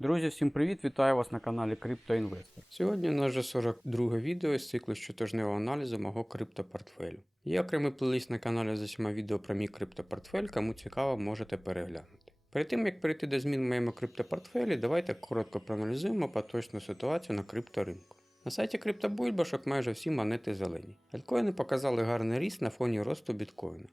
Друзі, всім привіт! Вітаю вас на каналі CryptoInvestor. Сьогодні у нас вже 42 відео з циклу щотижневого аналізу мого криптопортфелю. Є окремий плейлист на каналі з усіма відео про мій криптопортфель, кому цікаво, можете переглянути. Перед тим як перейти до змін в моєму криптопортфелі, давайте коротко проаналізуємо поточну ситуацію на крипторинку. На сайті CryptoBulbашок майже всі монети зелені. Альткоїни показали гарний ріст на фоні росту біткоїна.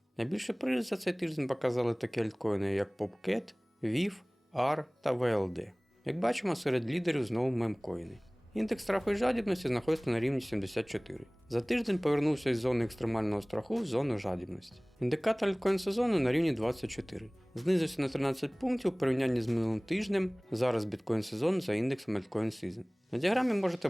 Найбільше приріст за цей тиждень показали такі альткоїни, як PopCat, VIV, AR та VLD. Як бачимо, серед лідерів знову мемкоїни. Індекс страху і жадібності знаходиться на рівні 74. За тиждень повернувся із зони екстремального страху в зону жадібності. Індикатор альткоін сезону на рівні 24. Знизився на 13 пунктів у порівнянні з минулим тижнем. Зараз біткоін сезон за індексом Altcoin Season. На діаграмі можете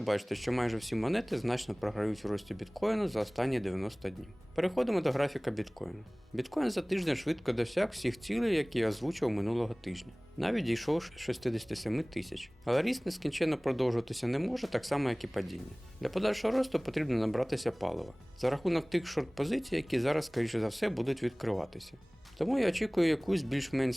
бачити, що майже всі монети значно програють у рості біткоїну за останні 90 днів. Переходимо до графіка біткоїну. Біткоін за тиждень швидко досяг всіх цілей, які я озвучив минулого тижня. Навіть дійшов 67 тисяч. Але ріст нескінченно продовжуватися не може, так само як і падіння. Для подальшого росту потрібно набратися палива за рахунок тих шорт-позицій, які зараз, скоріше за все, будуть відкриватися. Тому я очікую якусь більш-менш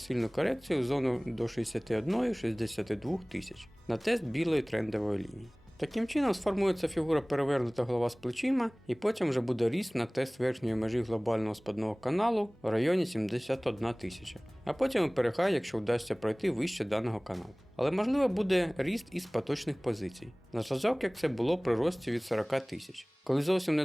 сильну корекцію в зону до 61-62 тисяч на тест білої трендової лінії. Таким чином сформується фігура перевернута голова з плечима, і потім вже буде ріст на тест верхньої межі глобального спадного каналу в районі 71 тисяча, а потім перехай, якщо вдасться пройти вище даного каналу. Але можливо буде ріст із поточних позицій, на зразок як це було при рості від 40 тисяч, коли зовсім не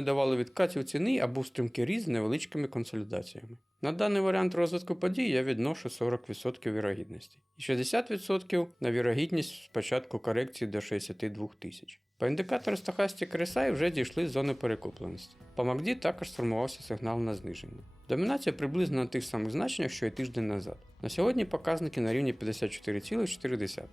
давали відкатів ціни або стрімкий ріст з невеличкими консолідаціями. На даний варіант розвитку подій я відношу 40% вірогідності і 60% на вірогідність спочатку корекції до 62 тисяч. По індикатору Stochastic RSI вже дійшли з зони перекупленості. По MACD також сформувався сигнал на зниження. Домінація приблизно на тих самих значеннях, що й тиждень назад. На сьогодні показники на рівні 54,4.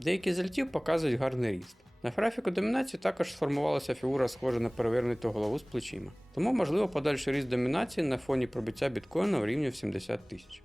Деякі з альтів показують гарний ріст. На графіку домінації також сформувалася фігура, схожа на перевернуту голову з плечима. Тому можливо подальший ріст домінації на фоні пробиття біткоїна в рівні в 70 тисяч.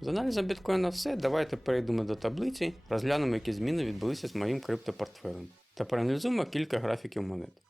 З аналізом біткоїна все, давайте перейдемо до таблиці, розглянемо, які зміни відбулися з моїм криптопортфелем та проаналізуємо кілька графіків монет.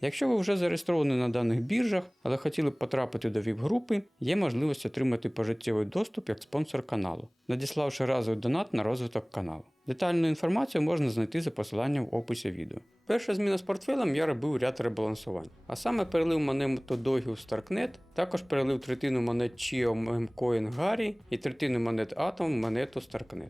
Якщо ви вже зареєстровані на даних біржах, але хотіли б потрапити до ВІП-групи, є можливість отримати пожиттєвий доступ як спонсор каналу, надіславши разовий донат на розвиток каналу. Детальну інформацію можна знайти за посиланням в описі відео. Перша зміна з портфелем я робив ряд ребалансувань, а саме перелив монету Doggy в Starknet, також перелив третину монет Chio Memcoin Gary і третину монет Atom монету Starknet.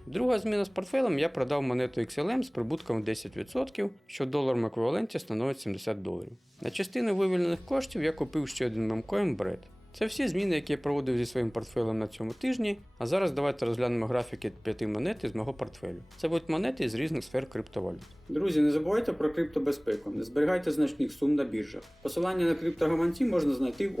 Друга зміна з портфелем я продав монету XLM з прибутком 10%, що в доларному еквіваленті становить 70 доларів. На частину вивільнених коштів я купив ще один мемкоін Bread. Це всі зміни, які я проводив зі своїм портфелем на цьому тижні. А зараз давайте розглянемо графіки п'яти монет із мого портфелю. Це будуть монети з різних сфер криптовалют. Друзі, не забувайте про криптобезпеку, не зберігайте значних сум на біржах. Посилання на криптогаманці можна знайти в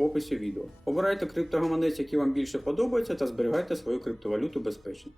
описі відео. Обирайте криптогаманець, який вам більше подобається, та зберігайте свою криптовалюту безпечно.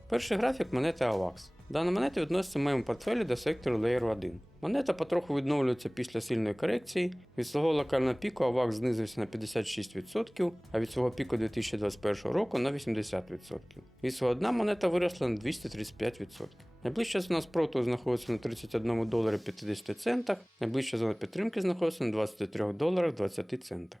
Перший графік монети AVAX. Дана монета відноситься в моєму портфелі до сектору Layer 1. Монета потроху відновлюється після сильної корекції. Від свого локального піку AVAX знизився на 56%, а від свого піку 2021 року на 80%. Від свого дна монета виросла на 235%. Найближча зона спротиву знаходиться на 31 доларі 50 центах, найближча зона підтримки знаходиться на 23 доларах 20 центах.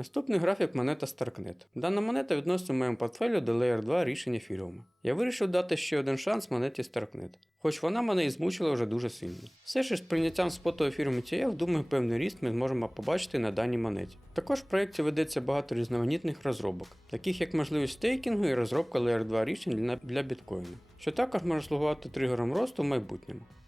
Наступний графік монета Starknet. Дана монета відноситься в моєму портфелю до Layer 2 рішення фіріума. Я вирішив дати ще один шанс монеті Starknet, хоч вона мене і змучила вже дуже сильно. Все ж з прийняттям спотової фірми TF, думаю, певний ріст ми зможемо побачити на даній монеті. Також в проєкті ведеться багато різноманітних розробок, таких як можливість стейкінгу і розробка Layer 2 рішень для, біткоїну, що також може слугувати тригером росту в майбутньому.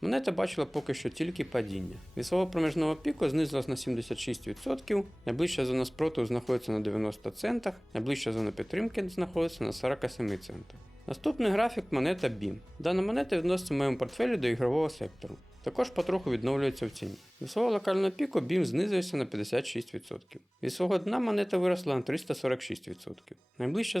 Монета бачила поки що тільки падіння. Від свого проміжного піку знизилась на 76%, найближча зона спротиву знаходиться на 90 центах, найближча зона підтримки знаходиться на 47 центах. Наступний графік монета BIM. Дана монета відноситься в моєму портфелі до ігрового сектору. також потроху відновлюється в ціні. Від свого локального піку BIM знизився на 56%. Від свого дна монета виросла на 346%. Найближча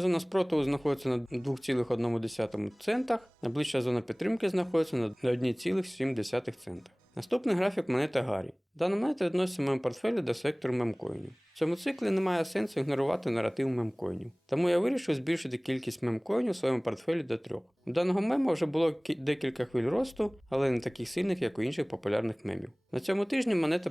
зона спротиву знаходиться на 2,1 центах, найближча зона підтримки знаходиться на 1,7 центах. Наступний графік монета Гаррі. Дана монета відноситься портфелі до сектору мемкоїнів. В цьому циклі немає сенсу ігнорувати наратив мемкоїнів. Тому я вирішив збільшити кількість мемкоїнів у своєму портфелі до трьох. У даного мема вже було декілька хвиль росту, але не таких сильних, як у інших популярних мемів. На цьому тижні монета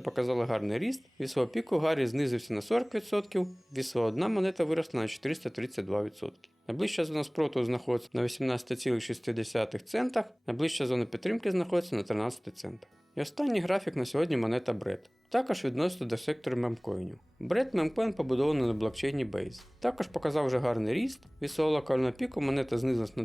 показала гарний ріст, від свого піку Гаррі знизився на 40%, від свого дна монета виросла на 432%. Найближча зона спротиву знаходиться на 18,6 центах, найближча зона підтримки знаходиться на 13 центах. І останній графік на сьогодні монета BRED. Також відноситься до сектору мемкоїнів. BRED мемкоін побудований на блокчейні Base. Також показав вже гарний ріст. Від свого локального піку монета знизилась на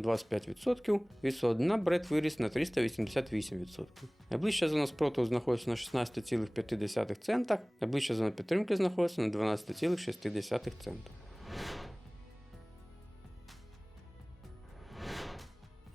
25%, від свого дна BRED виріс на 388%. Найближча зона спротиву знаходиться на 16,5 центах, найближча зона підтримки знаходиться на 12,6 центах.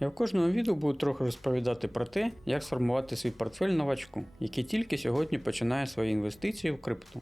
Я в кожному відео буду трохи розповідати про те, як сформувати свій портфель новачку, який тільки сьогодні починає свої інвестиції в крипту.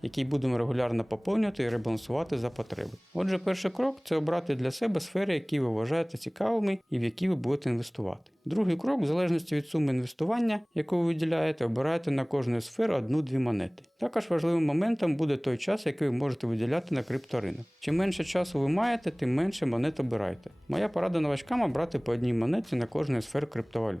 який будемо регулярно поповнювати і ребалансувати за потреби. Отже, перший крок це обрати для себе сфери, які ви вважаєте цікавими і в які ви будете інвестувати. Другий крок, в залежності від суми інвестування, яку ви виділяєте, обирайте на кожну сферу одну-дві монети. Також важливим моментом буде той час, який ви можете виділяти на крипторинок. Чим менше часу ви маєте, тим менше монет обирайте. Моя порада новачкам обрати по одній монеті на кожну сфер криптовалют.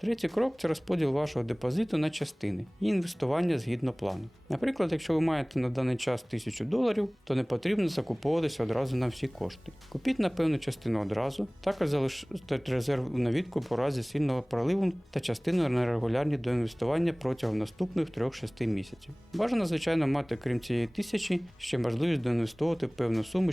Третій крок це розподіл вашого депозиту на частини і інвестування згідно плану. Наприклад, якщо ви маєте на даний час 1000 доларів, то не потрібно закуповуватися одразу на всі кошти. Купіть на певну частину одразу, також залиште резерв на відкуп у разі сильного проливу та частину на регулярні до інвестування протягом наступних 3-6 місяців. Бажано, звичайно, мати крім цієї тисячі ще можливість доінвестувати певну суму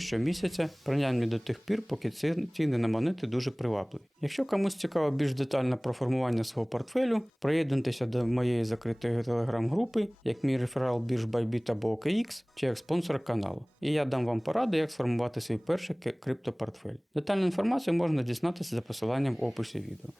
щомісяця, принаймні до тих пір, поки ціни на монети дуже привабливі. Якщо комусь цікаво більш детально про формування свого портфелю, приєднуйтеся до моєї закритої телеграм-групи, як мій реферал бірж Bybit або OKX, чи як спонсор каналу. І я дам вам поради, як сформувати свій перший криптопортфель. Детальну інформацію можна дізнатися за посиланням в описі відео.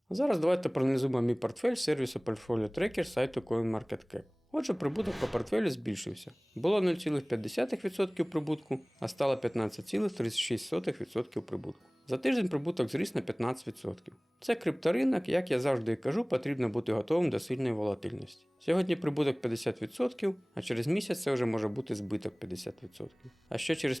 Зараз давайте проаналізуємо мій портфель сервісу Portfolio Tracker сайту CoinMarketCap. Отже, прибуток по портфелю збільшився. Було 0,5% прибутку, а стало 15,36% прибутку. За тиждень прибуток зріс на 15%. Це крипторинок, як я завжди кажу, потрібно бути готовим до сильної волатильності. Сьогодні прибуток 50%, а через місяць це вже може бути збиток 50%. А ще через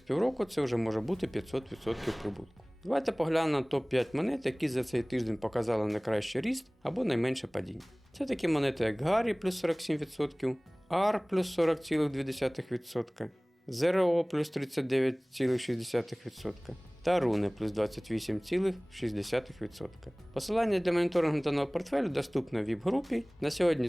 півроку це вже може бути 500% прибутку. Давайте поглянемо на топ-5 монет, які за цей тиждень показали найкращий ріст або найменше падіння. Це такі монети, як Гаррі плюс 47%, AR плюс 40,2%, ЗРО плюс 39,6% та Rune плюс 28,6%. Посилання для моніторингу даного портфелю доступне в VIP-групі. На сьогодні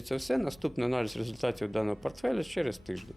це все. Наступний аналіз результатів даного портфелю через тиждень.